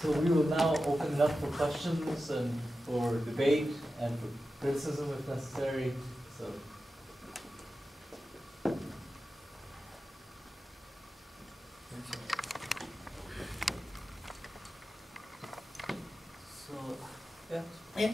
So we will now open it up for questions and for debate and for criticism if necessary, so. So, Yeah. Yeah.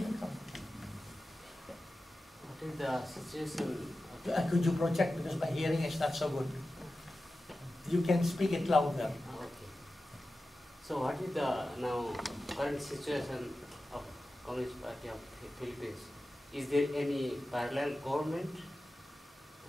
what is the situation? Uh, Could you project, because my hearing is not so good. You can speak it louder. So what is the now current situation of Communist Party of Phi- Philippines? Is there any parallel government?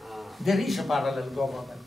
Uh, There is a parallel government.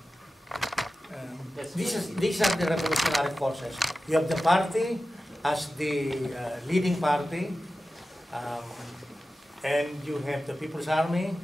Um, This is, these are the revolutionary forces. You have the party as the uh, leading party, um, and you have the People's Army.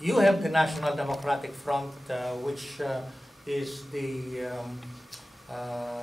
You have the National Democratic Front, uh, which uh, is the um, uh,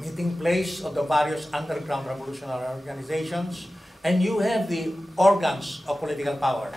meeting place of the various underground revolutionary organizations, and you have the organs of political power.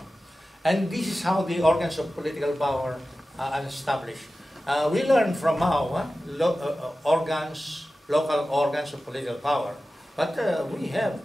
And this is how the organs of political power uh, are established. Uh, we learn from Mao, huh? Lo- uh, uh, organs, local organs of political power. But uh, we have,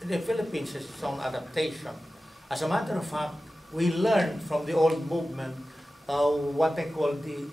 the Philippines has its own adaptation. As a matter of fact, we learned from the old movement what they call the,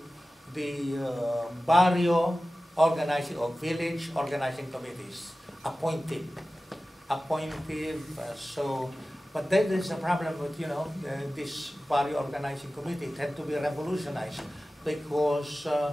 the uh, barrio organizing or village organizing committees, appointed. Appointed, uh, so, but then there's a problem with, you know, uh, this barrio organizing committee tend to be revolutionized because uh,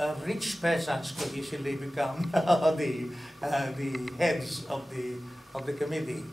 uh, rich peasants could easily become the, uh, the heads of the, of the committee.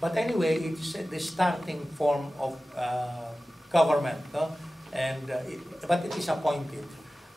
But anyway, it's the starting form of uh, government, no? and, it, but it is appointed.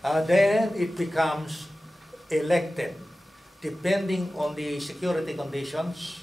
Then it becomes elected, depending on the security conditions.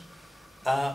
Uh,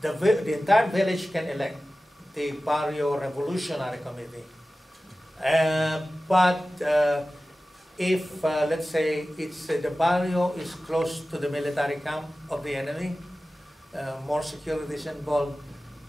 the, the entire village can elect the Barrio Revolutionary Committee. Uh, but uh, if, uh, let's say, it's, uh, the barrio is close to the military camp of the enemy, uh, more security is involved,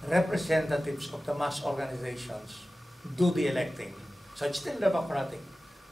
representatives of the mass organizations do the electing. So it's still democratic.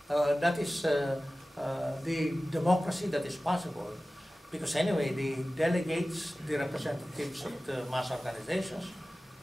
Uh, that is uh, uh, the democracy that is possible. Because anyway, the delegates, the representatives of the mass organizations,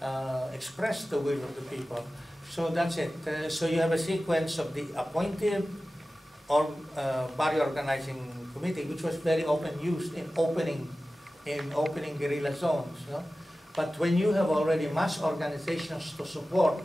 uh, express the will of the people. So that's it. Uh, so you have a sequence of the appointed or uh, body organizing committee, which was very often used in opening in opening guerrilla zones. No? But when you have already mass organizations to support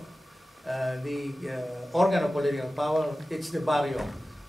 the uh, organ of political power, it's the barrio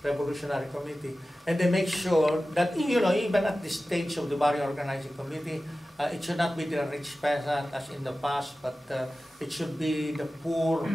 revolutionary committee, and they make sure that you know even at the stage of the barrio organizing committee, uh, it should not be the rich peasant as in the past, but uh, it should be the poor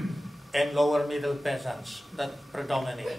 and lower middle peasants that predominate.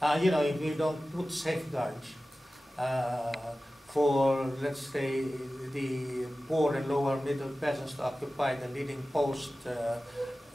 Uh, you know, if you don't put safeguards uh, for, let's say, the poor and lower middle peasants to occupy the leading post, uh,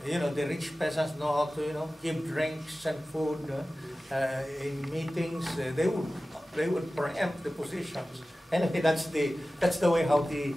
you know, the rich peasants know how to, you know, give drinks and food uh, uh, in meetings. Uh, they would, they would preempt the positions. Anyway, that's the, that's the way how the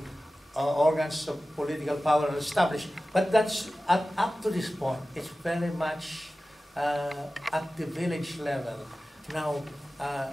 uh, organs of political power are established. But that's, up, to this point, it's very much uh, at the village level. Now, uh,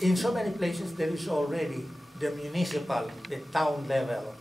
in so many places, there is already the municipal, the town level.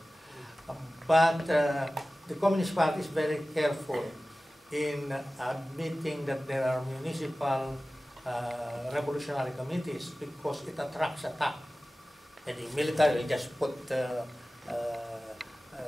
Um, But the Communist Party is very careful in admitting that there are municipal uh, revolutionary committees because it attracts attack. And the military just put uh, uh, uh,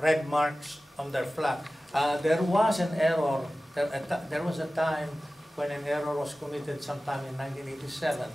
red marks on their flag. Uh, there was an error, there, there was a time when an error was committed sometime in 1987.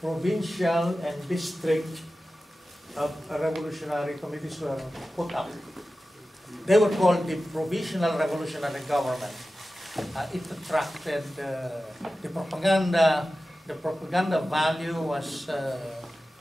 Provincial and district uh, revolutionary committees were put up. They were called the Provisional Revolutionary Government. Uh, it attracted uh, the propaganda, the propaganda value was uh,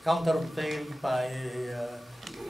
countervailed by uh,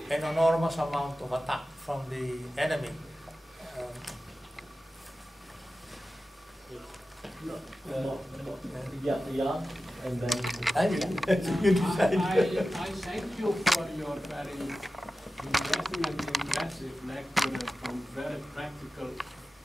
an enormous amount of attack from the enemy. Um, Uh, Yeah, yeah, and then. I mean, you decide. I, I thank you for your very interesting and impressive lecture from very practical,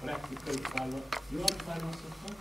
practical philo. You are philosopher?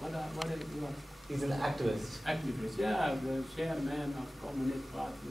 What are, what are you are? He's an activist. activist, yeah, the chairman of Communist Party.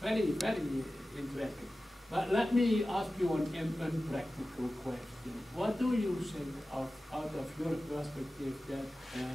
Very, very interesting. But let me ask you an im- impractical question. What do you think of, out of your perspective that uh,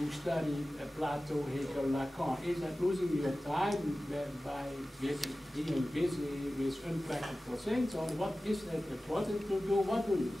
to study uh, Plato, Hegel, Lacan? Is that losing your time by- by busy- being busy with unpractical things, or what is that important to do? What do you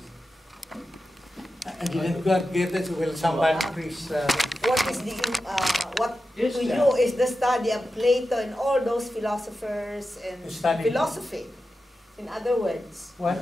think? I didn't quite get it, will somebody please, uh, What is the, uh, what Is to that- you is the study of Plato and all those philosophers and philosophy, in other words, what?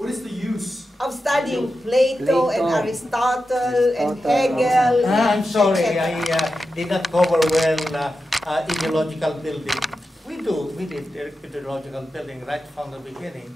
What is the use? of studying Plato and Plato, Aristotle and Hegel. Ah, I'm sorry, I uh, did not cover well uh, uh, ideological building. We do, we did ideological building right from the beginning.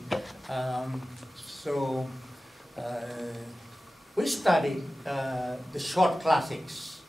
Um, So, uh, we studied uh, the short classics.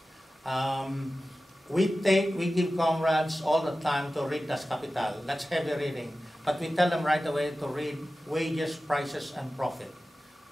Um, We take, we give comrades all the time to read Das Kapital, that's heavy reading. But we tell them right away to read wages, prices, and profit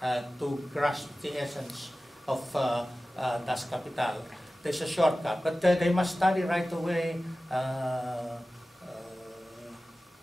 uh, to grasp the essence of uh, uh, Das Kapital. There's a shortcut, but uh, they must study right away. Uh, uh,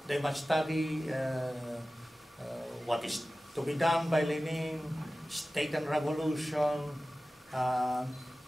they must study what is to be done by Lenin, state and revolution,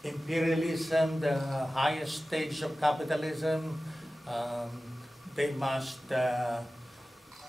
imperialism, the highest stage of capitalism. Um, they must.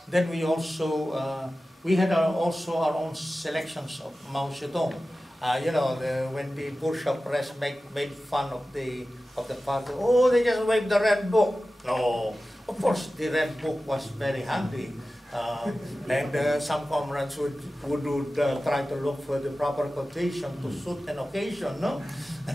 Then we also uh, we had our, also our own selections of Mao Zedong. Uh, you know, the, when the bourgeois press make, made fun of the of the party, oh, they just waved the red book. No, of course, the red book was very handy. Uh, and uh, some comrades would, would, would uh, try to look for the proper quotation to suit an occasion, no?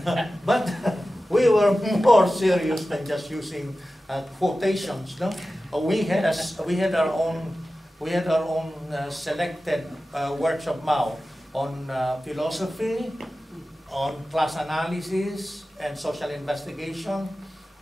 but we were more serious than just using quotations, no? Uh, we had a we had our own we had our own uh, selected uh, works of Mao on uh, philosophy, on class analysis and social investigation,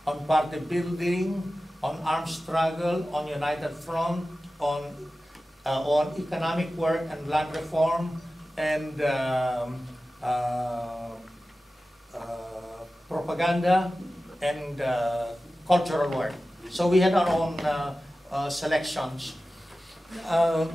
on party building, on armed struggle, on united front, on uh, on economic work and land reform, and um, uh, uh, propaganda and uh, cultural work. So we had our own uh, uh, selections. Uh,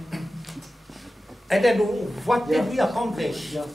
and then what did we accomplish? Yung,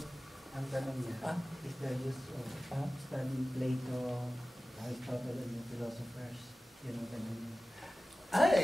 ang tanong niya, Ah? is the use of uh, studying Plato, Aristotle, and the philosophers? Yun ang tanong niya.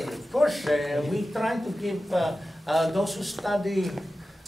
Of course, uh, we try to give uh, uh, those who study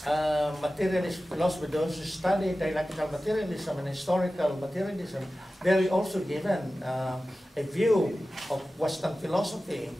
uh, materialist philosophy, those who study dialectical materialism and historical materialism, they're also given uh, a view of Western philosophy.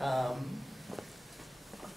Um,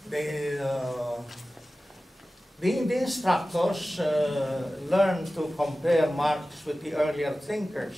they, uh, the, the instructors uh, learn to compare Marx with the earlier thinkers.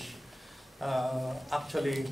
Uh, actually,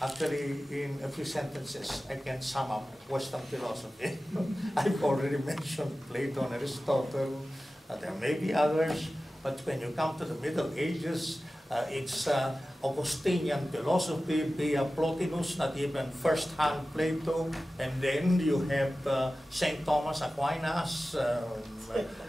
actually, in a few sentences, I can sum up Western philosophy. I've already mentioned Plato and Aristotle. Uh, there may be others, but when you come to the Middle Ages, uh, it's uh, Augustinian philosophy, via Plotinus, not even first-hand Plato, and then you have uh, Saint Thomas Aquinas um,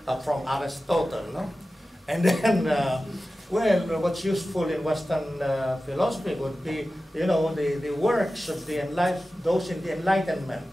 uh, from Aristotle, no? And then, uh, well, what's useful in Western uh, philosophy would be, you know, the, the works of the enlight, those in the Enlightenment.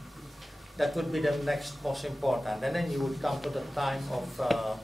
That would be the next most important. And then you would come to the time of, uh,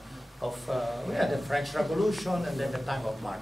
of uh, yeah, the French Revolution and then the time of Marx.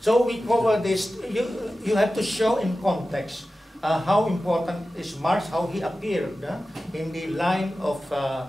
So we cover this, you, you have to show in context uh, how important is Marx, how he appeared uh, in the line of uh,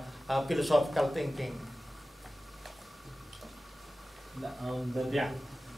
philosophical thinking. Um, Yeah,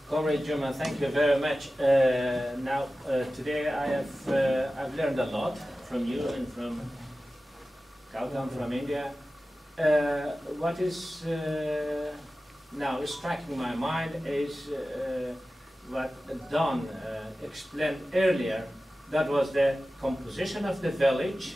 Comrade Joma, thank you very much. Uh, now, uh, today I have uh, I've learned a lot from you and from Gautam from India. Uh, what is uh, now striking my mind is uh, what Don explained earlier. That was the composition of the village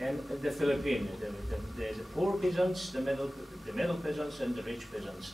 and the Philippines. The, the, there's the poor peasants, the middle, the middle peasants, and the rich peasants.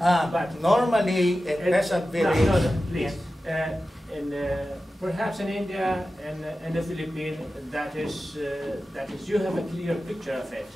Uh, But- normally a peasant village. no, no, please. Uh, in, uh, perhaps in India and uh, in the Philippines, that is, uh, that is, you have a clear picture of it.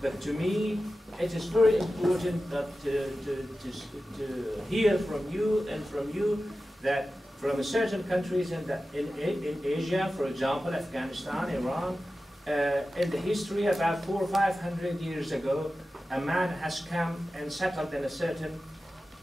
But to me, it is very important that to, to, to, to hear from you and from you that from certain countries in, the, in, in Asia, for example, Afghanistan, Iran, in the history about four or five hundred years ago, a man has come and settled in a certain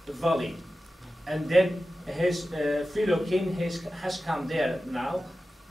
valley. And then his uh, fellow king has, has come there now.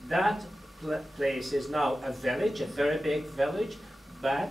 That pl- place is now a village, a very big village, but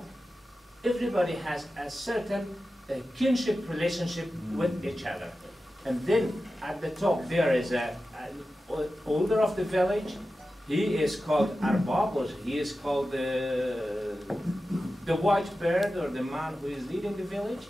everybody has a certain uh, kinship relationship with each other. And then at the top there is a, an older of the village. He is called Arbab, or he is called the, the white bird, or the man who is leading the village.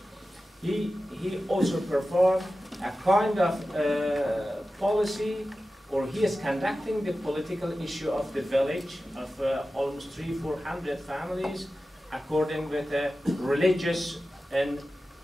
He, he also performed a kind of uh, policy, or he is conducting the political issue of the village of uh, almost three, four hundred families, according with a religious and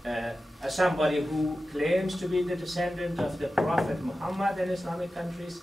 uh, somebody who claims to be the descendant of the Prophet Muhammad in Islamic countries.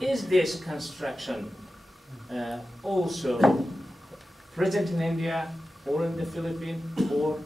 Is this construction uh, also present in India or in the Philippines, or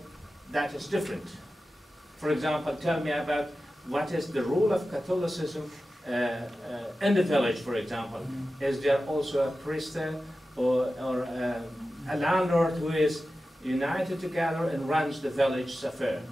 that is different? For example, tell me about what is the role of Catholicism uh, uh, in the village, for example. Is there also a priest or, or um, a landlord who is united together and runs the village affair?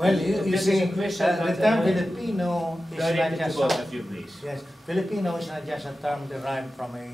Well, you, you see, uh, the term uh, Filipino is not Directed to just a, of you, please. yes, Filipino is not just a term derived from a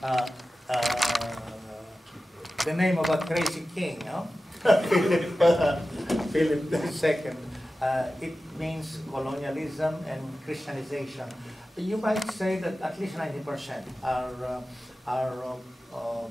uh, uh, the name of a crazy king, no? Philip, uh, Philip II. Uh, it means colonialism and Christianization. You might say that at least 90% are uh, are uh, uh,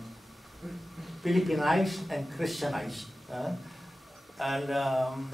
Filipinized and Christianized. uh, and um,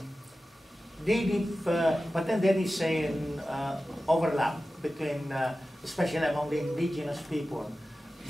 native, uh, but then there is an uh, overlap between, uh, especially among the indigenous people.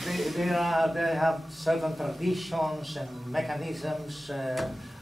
They, they, are, they have certain traditions and mechanisms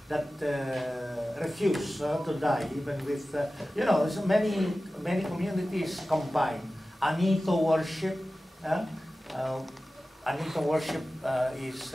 that uh, refuse uh, to die, even with, uh, you know, many, many communities combine. Anito worship, Anito worship is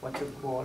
what you call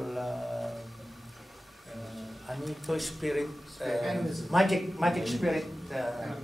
uh, uh, Anito spirit, uh, magic, magic spirit. Uh,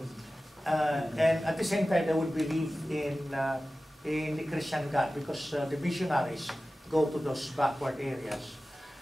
uh, and at the same time, they would believe in, uh, in the Christian God because uh, the missionaries go to those backward areas.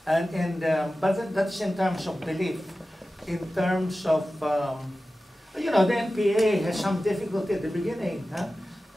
And, and um, but that's in terms of belief. In terms of, um, you know, the NPA has some difficulty at the beginning, huh?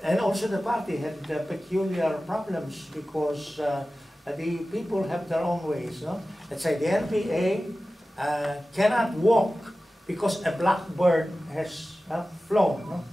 And also the party had uh, peculiar problems because uh, the people have their own ways, no? Let's say the NPA uh, cannot walk because a blackbird has uh, flown no?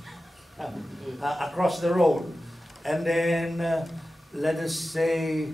uh, uh, across the road. And then, uh, let us say,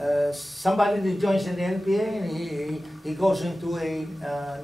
uh, somebody joins in the NPA, and he, he goes into a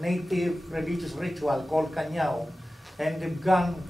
native religious ritual called Kanyao, and the gun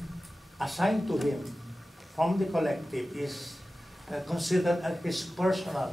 assigned to him from the collective is considered as his personal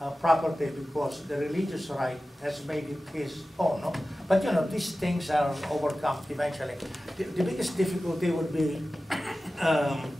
uh, property because the religious rite has made it his own. No? But you know, these things are overcome eventually. The, the biggest difficulty would be, um,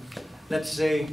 let's say,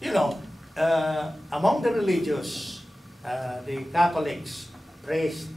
you know, uh, among the religious, uh, the Catholics, priests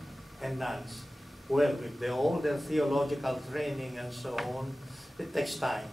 and nuns, well, with the, all their theological training and so on, it takes time.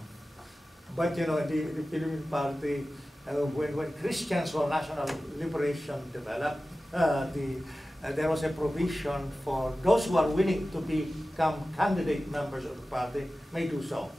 But you know, the, the Philippine Party, when, when Christians for National Liberation developed, uh, the, uh, there was a provision for those who are willing to become candidate members of the party may do so.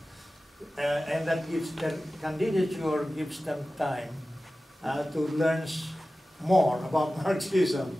Uh, and that gives their candidature gives them time uh, to learn more about Marxism.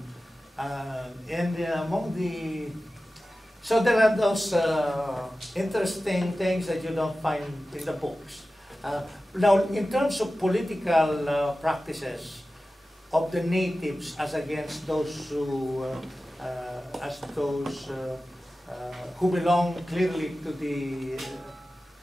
Uh, and uh, among the so there are those uh, interesting things that you don't find in the books. Uh, now, in terms of political uh, practices of the natives as against those who, uh, as those who belong clearly to the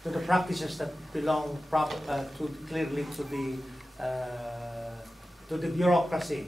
to the practices that belong prop, uh, to clearly to the uh, to the bureaucracy.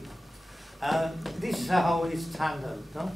Uh, this is how it's handled. No?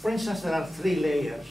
For instance, there are three layers.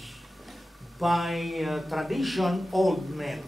By tradition, old men,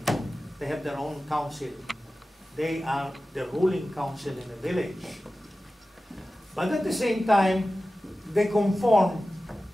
they have their own council. They are the ruling council in the village. But at the same time, they conform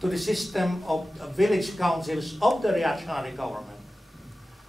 to the system of village councils of the reactionary government.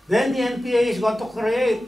Then the NPA is going to create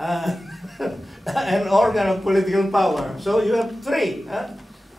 uh, an organ of political power. So you have three. Huh?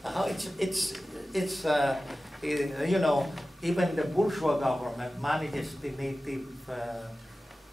Uh, it's, it's, it's uh, you know, even the bourgeois government manages the native uh,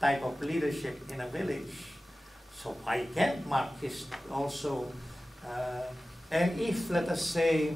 type of leadership in a village. So why can't Marxist also, uh, and if, let us say,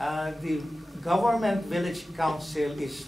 uh, the government village council is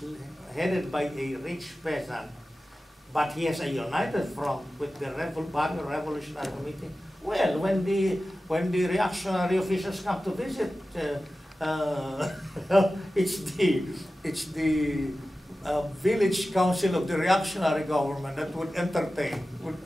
headed by a rich peasant, but he has a united front with the revol- Revolutionary Committee. Well, when the when the reactionary officials come to visit, uh, uh, it's the it's the uh, village council of the reactionary government that would entertain. Would,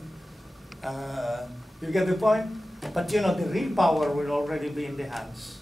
uh, you get the point? But you know, the real power will already be in the hands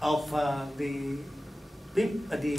of uh, the uh, the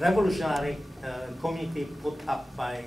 revolutionary uh, committee put up by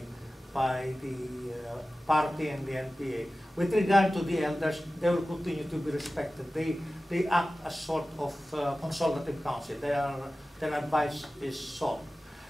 by the uh, party and the NPA. With regard to the elders, they will continue to be respected. They they act as sort of consultative council. They are, their advice is sought.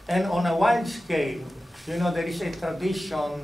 And on a wide scale, you know, there is a tradition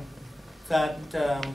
that um,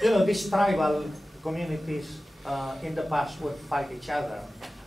you know these tribal communities uh, in the past would fight each other.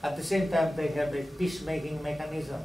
At the same time, they have a peacemaking mechanism.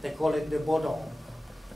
They call it the bodong.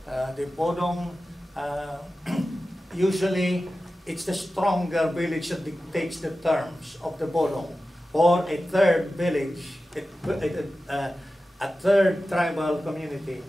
Uh, the bodong, uh, usually it's the stronger village that dictates the terms of the bodong, or a third village, a, a, a third tribal community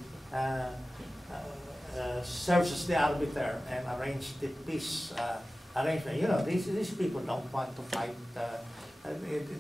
uh, as the arbiter and arrange the peace uh, arrangement. You know, these, these people don't want to fight. Uh,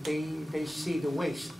they, they see the waste.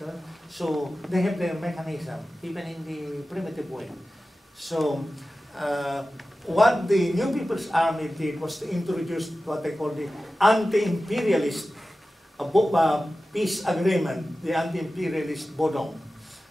so they have their mechanism, even in the primitive way. So what the New People's Army did was to introduce what they call the anti-imperialist uh, peace agreement, the anti-imperialist Bodong,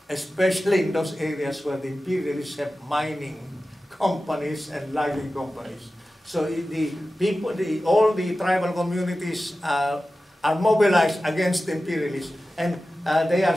especially in those areas where the imperialists have mining companies and logging companies. So the people, the, all the tribal communities uh, are mobilized against the imperialists, and uh, they are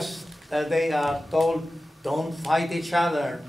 uh, they are told don't fight each other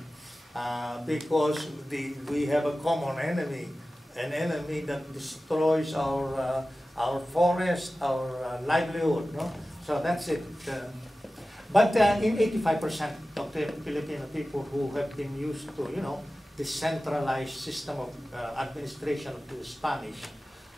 uh, because the, we have a common enemy, an enemy that destroys our uh, our forest, our uh, livelihood. No, so that's it. But in 85% of the Filipino people who have been used to, you know, the centralized system of uh, administration of the Spanish,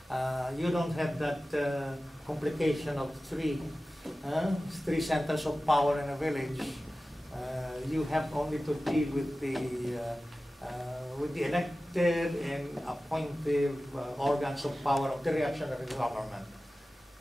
uh, you don't have that uh, complication of three, uh, three centers of power in a village. Uh, you have only to deal with the uh, with the elected and appointed organs of power of the reactionary government.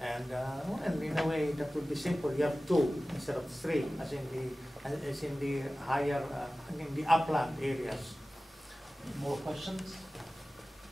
And well, in a way, that would be simple. You have two instead of three, as in the as in the higher, uh, I the upland areas. More questions?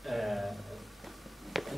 Uh,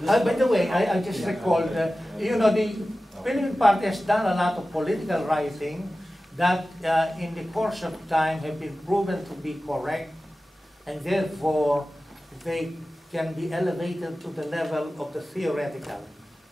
Uh, by the way, I, I just recalled, uh, you know, the Philippine Party has done a lot of political writing that uh, in the course of time have been proven to be correct, and therefore they can be elevated to the level of the theoretical.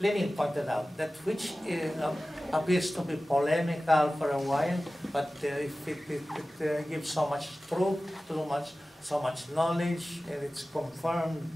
Lenin pointed out that which uh, appears to be polemical for a while, but uh, if it, it, it uh, gives so much truth, too much, so much knowledge, and it's confirmed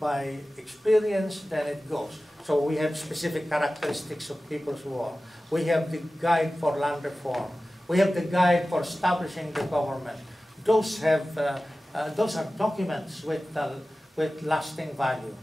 by experience, then it goes. So we have specific characteristics of people's war. We have the guide for land reform. We have the guide for establishing the government. Those have, uh, uh, those are documents with, uh, with lasting value.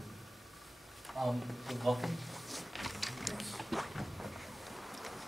Um, welcome.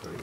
Sorry.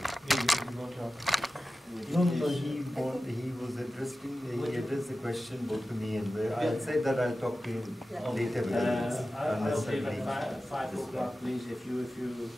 You, you wrote your No, no, he, wa- he was addressing, he addressed the question both to me and uh, I said that I'll talk to him Yeah. later. uh, whether I'll I'll leave at five, five o'clock, please, if you, if you,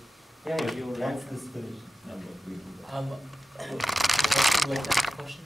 Yeah, if you. Once this finished, number, we do that. Um, would like to ask a question?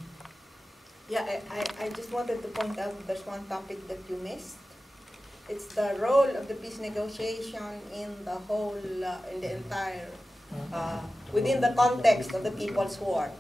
Yeah, I, I, I just wanted to point out there's one topic that you missed. It's the role of the peace negotiation in the whole, uh, in the entire, uh, within the context of the People's War.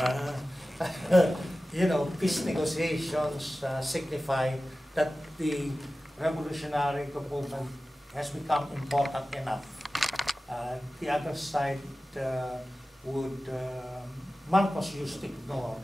Uh, you know, peace negotiations uh, signify that the revolutionary movement has become important enough. Uh, the other side uh, would, um Marcos used to ignore,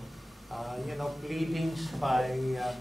uh, you know, pleadings by, uh,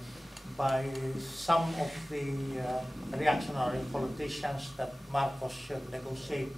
by some of the uh, reactionary politicians that Marcos should negotiate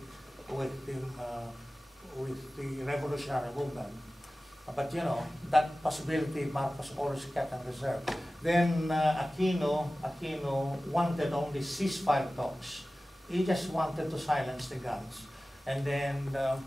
with the, uh, with the revolutionary movement. But you know, that possibility Marcos always kept in reserve. Then uh, Aquino, Aquino wanted only ceasefire talks. He just wanted to silence the guns. And then uh,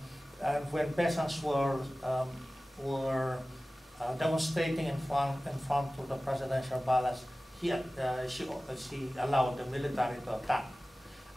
when peasants were, um, were uh, demonstrating in front, in front of the presidential palace, he, uh, she, she allowed the military to attack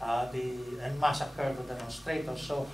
uh, the, and massacre the demonstrators. So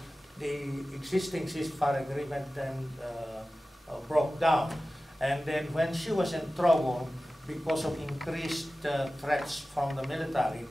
the existing ceasefire agreement then uh, uh, broke down. And then when she was in trouble because of increased uh, threats from the military,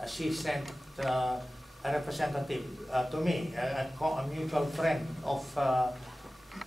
uh, she sent a representative to me, a, a, mutual friend of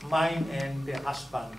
mine and the husband,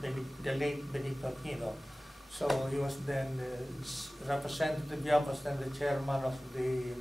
Beni- the late Benigno Aquino. So he was then uh, representative, yeah, was then the chairman of the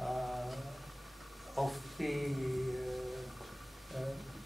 uh, of the uh, uh,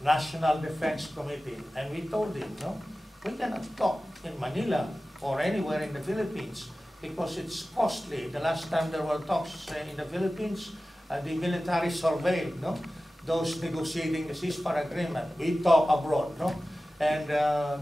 National Defense Committee, and we told him, no, we cannot talk in Manila or anywhere in the Philippines because it's costly. The last time there were talks uh, in the Philippines, uh, the military surveilled, no, those negotiating the ceasefire agreement. We talk abroad, no, and uh,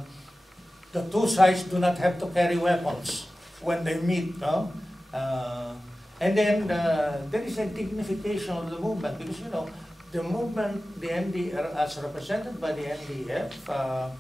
the two sides do not have to carry weapons when they meet, no. Uh, and then uh, there is a dignification of the movement because you know the movement, the ND, as represented by the NDF, uh,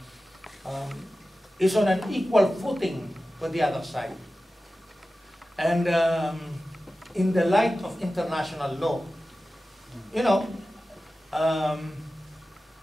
um, is on an equal footing with the other side. And um, in the light of international law, you know, um,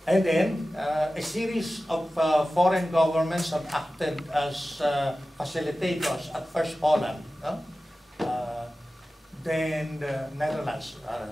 and then uh, a series of uh, foreign governments have acted as uh, facilitators. At first, Holland? Uh, then the Netherlands, uh,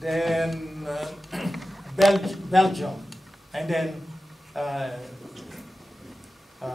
then uh, Bel- Belgium, and then uh, uh,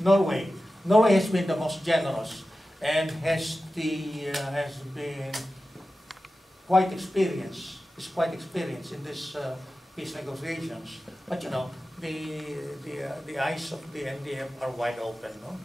Norway. Norway has been the most generous and has the uh, has been quite experienced. Is quite experienced in this uh, peace negotiations. But you know, the the uh, the eyes of the NDF are wide open. No,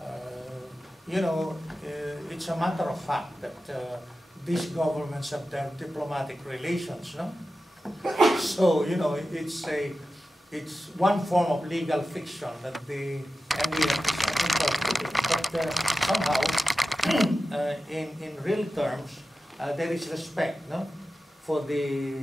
uh, you know, uh, it's a matter of fact that uh, these governments have their diplomatic relations. No, so you know, it's a it's one form of legal fiction that the incorporating. But uh, somehow, in in real terms, there is respect, no, for the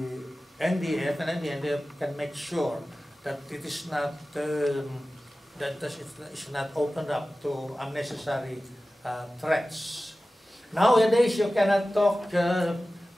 NDF, and the NDF can make sure that it is not um, that this is not opened up to unnecessary uh, threats. Nowadays, you cannot talk uh,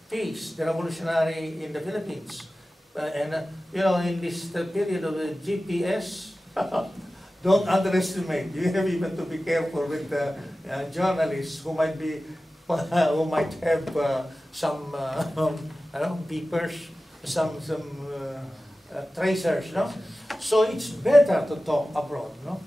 peace, the revolutionary in the Philippines. Uh, and, uh, you know, in this uh, period of the GPS, don't underestimate. You have even to be careful with the uh, journalists who might be, who might have some, I don't know, beepers, some, some tracers, no? So it's better to talk abroad, no?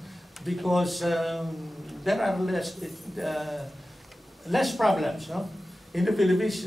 Because um, there are less, it, uh, less problems, no? In the Philippines,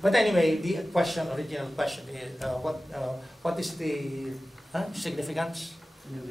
but anyway, the question, original question is, uh, what, uh, what is the significance?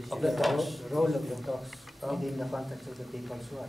Of the talks. The role of the talks within the context of the People's War.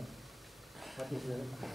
What is the, uh,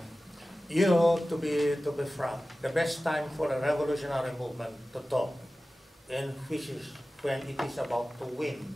You know, to be, to be frank, the best time for a revolutionary movement to talk, and which is when it is about to win.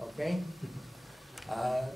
Okay? Uh,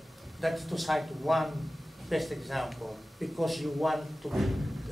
that's to cite one best example, because you want to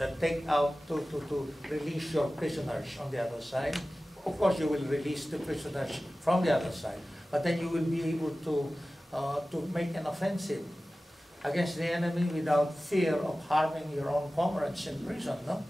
uh, take out, to, to, to release your prisoners on the other side. Of course, you will release the prisoners from the other side, but then you will be able to, uh, to make an offensive against the enemy without fear of harming your own comrades in prison, no?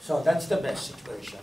So that's the best situation.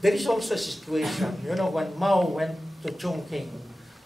There is also a situation, you know, when Mao went to Chongqing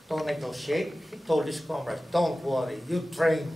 to negotiate, he told his comrades, don't worry, you train,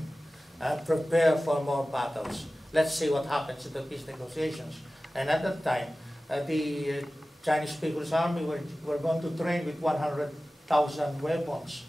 uh, prepare for more battles. Let's see what happens in the peace negotiations. And at that time, uh, the uh, Chinese People's Army were, were going to train with 100,000 weapons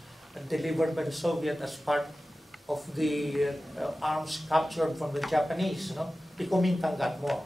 delivered by the Soviet as part of the uh, arms captured from the Japanese, no? The Kuomintang got more.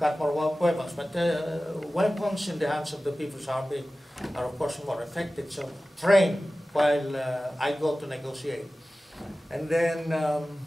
More weapons, but uh, weapons in the hands of the People's Army are of course more effective, so train while uh, I go to negotiate. And then, um,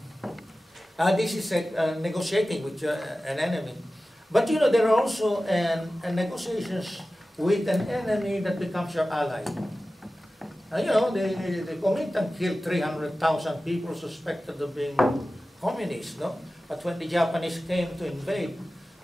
uh, this is a, negotiating with uh, an enemy. But you know, there are also um, negotiations with an enemy that becomes your ally. Uh, you know, the, the, the Kuomintang killed 300,000 people suspected of being communists, no? But when the Japanese came to invade,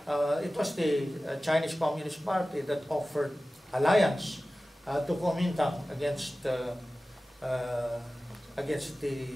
uh, it was the uh, Chinese Communist Party that offered alliance uh, to Kuomintang against uh, uh, against the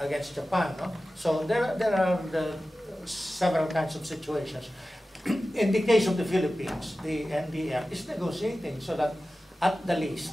against Japan. No? So there there are the several kinds of situations. In the case of the Philippines, the NDF is negotiating so that at the least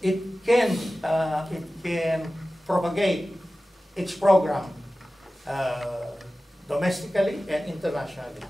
it can it can propagate its program uh, domestically and internationally.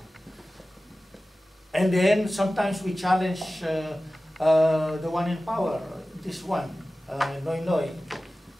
And then sometimes we challenge uh, uh, the one in power, this one, uh, Noynoy.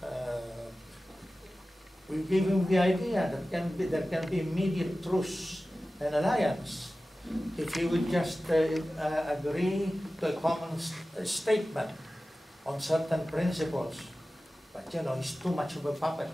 Uh, we give him the idea that can be, there can be immediate truce and alliance if he would just uh, uh, agree to a common st- statement on certain principles. But you know, he's too much of a puppet.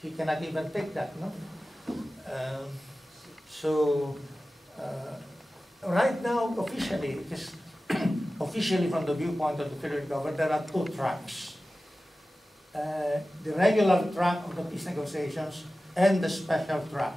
He cannot even take that, no? Um, so, uh, right now, officially, officially from the viewpoint of the federal government, there are two tracks. Uh, the regular track of the peace negotiations and the special track,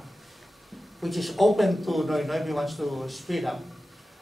which is open to, he wants to speed up.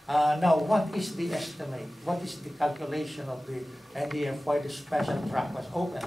Uh, now, what is the estimate? What is the calculation of the NDF why the special track was open?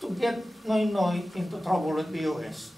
To get Noy into trouble with the US.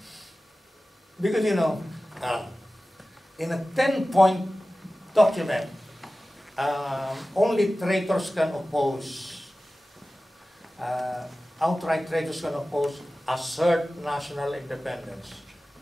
Because, you know, uh, in a 10-point document, um, only traitors can oppose, uh, outright traitors can oppose, assert national independence.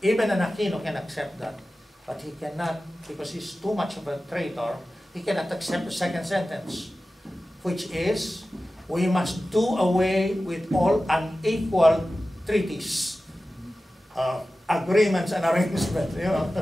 Even an Aquino can accept that, but he cannot, because he's too much of a traitor, he cannot accept the second sentence, which is, we must do away with all unequal treaties, uh, agreements and arrangements, you know.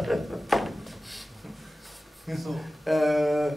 So, uh,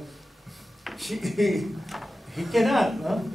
she, he, he cannot, no?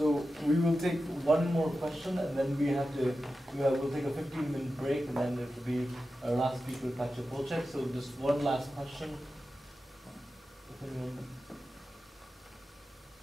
so we will take one more question and then we have to, we will we'll take a fifteen minute break and then it will be our last speaker, Pacha Polchak. So just one last question. If anyone.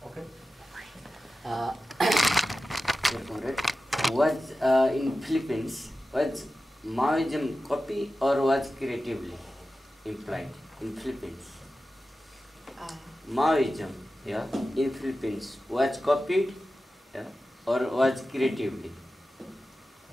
Okay. Uh, just wondered, was uh, in Philippines was Maoism copy or was creatively implied in Philippines? Ah, Maoism, yeah, in Philippines was copied, yeah, or was creatively?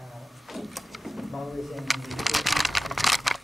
Uh, Maoism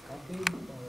copy or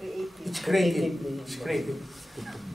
creative. It's creative, it's creative.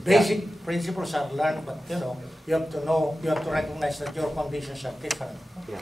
Basic principles are learned, but you know, you have to know, you have to recognize that your conditions are different. Yeah.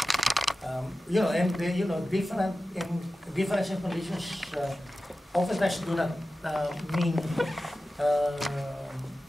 Um, you know, and the, you know, different in difference in conditions uh, oftentimes do not uh, mean uh,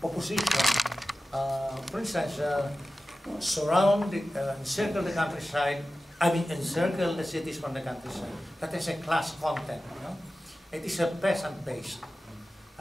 opposition. Uh, for instance, uh, surround, the, uh, encircle the countryside. I mean, encircle the cities from the countryside. That is a class content. You know? It is a peasant based.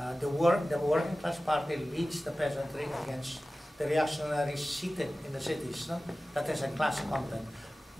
Uh, the work, the working class party leads the peasantry against the reactionaries seated in the cities. No? That is a class content.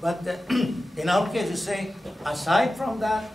But uh, in our case, you say, aside from that,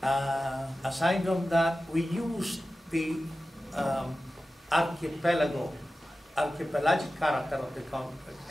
uh, aside from that, we use the um, archipelago, archipelagic character of the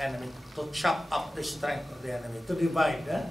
enemy to chop up the strength of the enemy, to divide eh,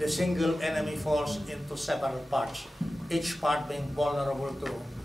the single enemy force into several parts, each part being vulnerable to,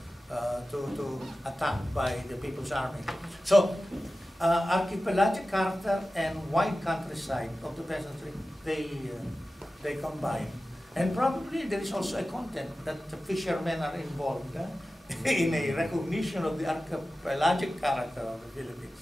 to, to attack by the People's Army. So, uh, archipelagic character and wide countryside of the peasantry, they, uh, they combine. And probably there is also a content that the fishermen are involved eh, in a recognition of the archipelagic character of the Philippines.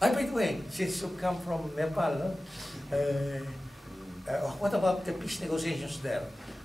And by the way, since you come from Nepal, uh, uh, what about the peace negotiations there?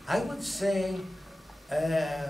I would say uh,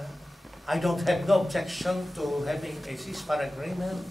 I don't have no objection to having a ceasefire agreement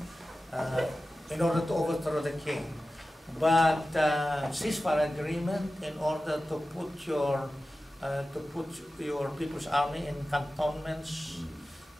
uh, in order to overthrow the king. But uh, ceasefire agreement in order to put your uh, to put your People's Army in cantonments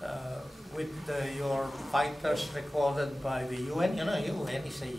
uh, with uh, your fighters recorded by the UN. You know, UN is a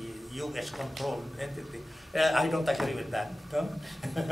US controlled entity. Uh, I don't agree with that. no?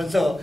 so,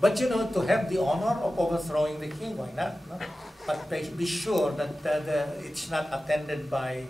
but you know, to have the honor of overthrowing the king, why not? No? But be sure that uh, the, it's not attended by,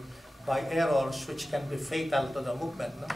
by errors which can be fatal to the movement. No?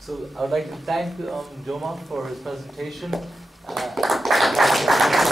So I would like to thank um, Joma for his presentation. Uh,